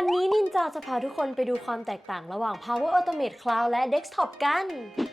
วันนี้นินจาจะพาทุกคนไปดูความแตกต่างระหว่าง Power Automate Cloud และ Desktop กัน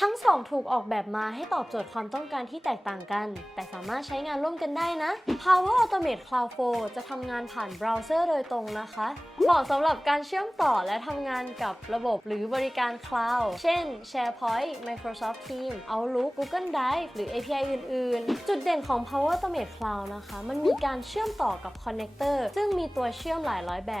ทั้งสองถูกออกแบบมาให้ตอบโจทย์ความต้องการที่แตกต่างกัน แต่สามารถใช้งานร่วมกันได้นะ Power Automate Cloud 4 จะทำงานผ่านเบราว์เซอร์โดยตรงนะคะ เหมาะสำหรับการเชื่อมต่อและทำงานกับระบบหรือบริการ Cloud เช่น SharePoint Microsoft Teams Outlook Google Drive หรือ API อื่น ๆ จุดเด่นของ Power Automate Cloud นะคะ มันมีการเชื่อมต่อกับ Connector ซึ่งมีตัวเชื่อมหลายร้อยแบ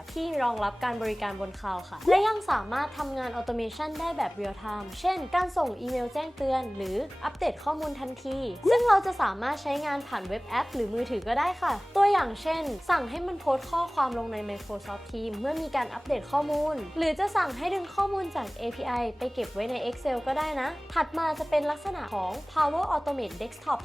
บที่รองรับการบริการบนคลาวค่ะ และยังสามารถทำงาน Automation ได้แบบ Real Time เช่น การส่งอีเมลแจ้งเตือน หรืออัปเดตข้อมูลทันที ซึ่งเราจะสามารถใช้งานผ่านเว็บแอป หรือมือถือก็ได้ค่ะ ตัวอย่างเช่น สั่งให้มันโพสต์ข้อความลงใน Microsoft Teams เมื่อมีการอัปเดตข้อมูล หรือจะสั่งให้ดึงข้อมูลจาก API ไปเก็บไว้ใน Excel ก็ได้นะ ถัดมาจะเป็นลักษณะของ Power Automate Desktop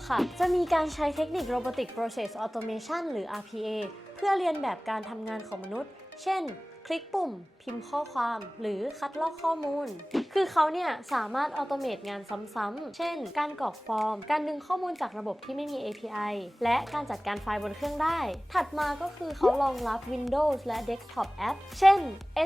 ค่ะ จะมีการใช้เทคนิค Robotic Process Automation หรือ RPA เพื่อเรียนแบบการทำงานของมนุษย์ เช่น คลิกปุ่ม พิมพ์ข้อความ หรือคัดลอกข้อมูล คือเขาเนี่ยสามารถออโตเมตงานซ้ำๆ เช่น การกรอกฟอร์ม การดึงข้อมูลจากระบบที่ไม่มี API และการจัดการไฟล์บนเครื่องได้ ถัดมาก็คือเขารองรับ Windows และ Desktop App เช่น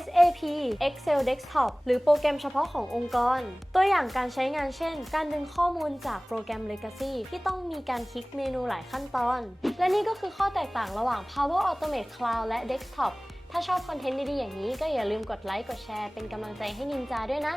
SAP Excel Desktop หรือโปรแกรมเฉพาะขององค์กร ตัวอย่างการใช้งานเช่น การดึงข้อมูลจากโปรแกรม Legacy ที่ต้องมีการคลิกเมนูหลายขั้นตอน และนี่ก็คือข้อแตกต่างระหว่าง Power Automate Cloud และ Desktop ถ้าชอบคอนเทนต์ดีๆอย่างนี้ก็อย่าลืมกดไลค์กดแชร์เป็นกำลังใจให้นินจาด้วยนะ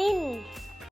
นิน